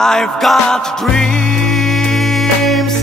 I've got dreams,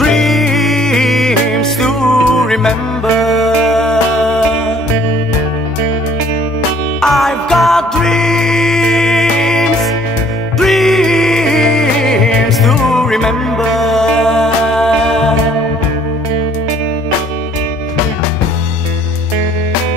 dreams to remember. I've got dreams, dreams to remember.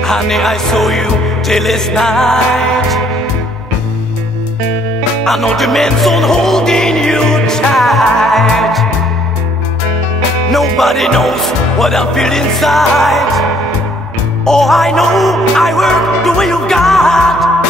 Honey, I saw you till it's night. I know the man's on holding you tight. Nobody knows what I feel inside. Oh, I know I work the way you got.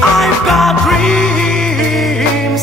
I've got dreams,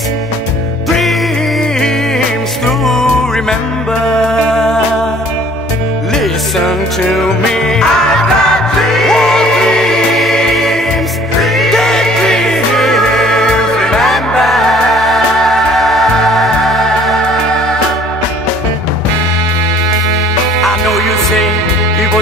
dreams to remember. Listen to me.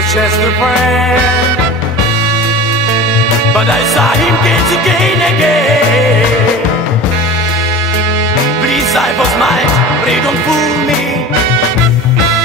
A friend, but I saw him dance again, again. Please, I was mine, pray don't fool me.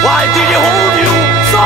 Why did he hold you so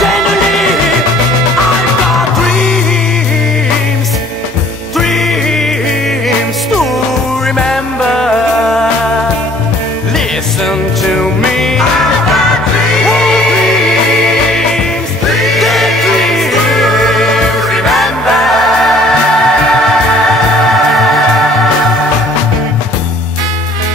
tenderly? I've got dreams, dreams to remember. Listen to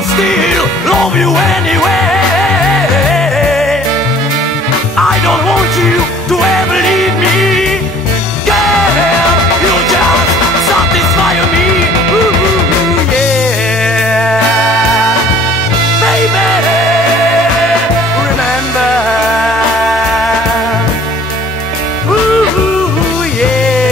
I still love you anyway.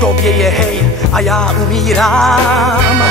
Tobě hej a já umírám.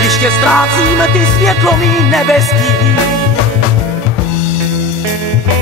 Když tě ztrácím, ty světlo mý nebeský.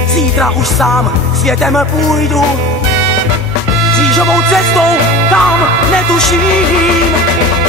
Zítra už sám světem půjdu, křížovou cestou, kam netuším.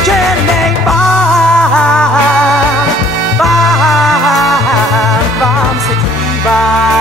Černej pán, pán, vám se dívá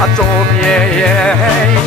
a tobě je hej.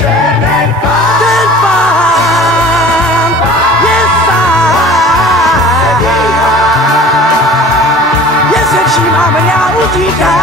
utíká.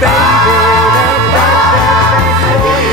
Baby, baby, baby, baby, baby,